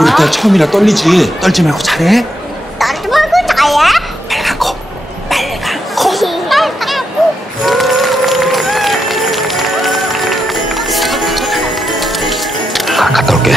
우리 딸 처음이라 떨리지. 떨지 말고 잘해. 나도 말고 나야? 빨간 거. 아, 갔다 올게.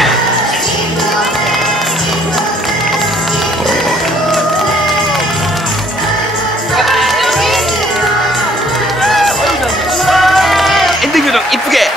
엔딩 요정 이쁘게.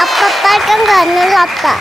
아빠 빨간 거 안 눌렀다.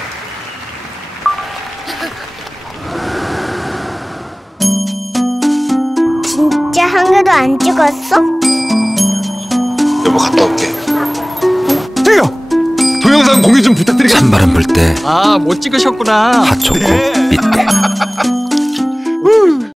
진짜 한 개도 안 찍었어? 여보 갔다 올게. 저기요 동영상 공유 좀 부탁드리겠습니다 찬바람 불 때 아, 못 찍으셨구나. 핫초코 삐뚤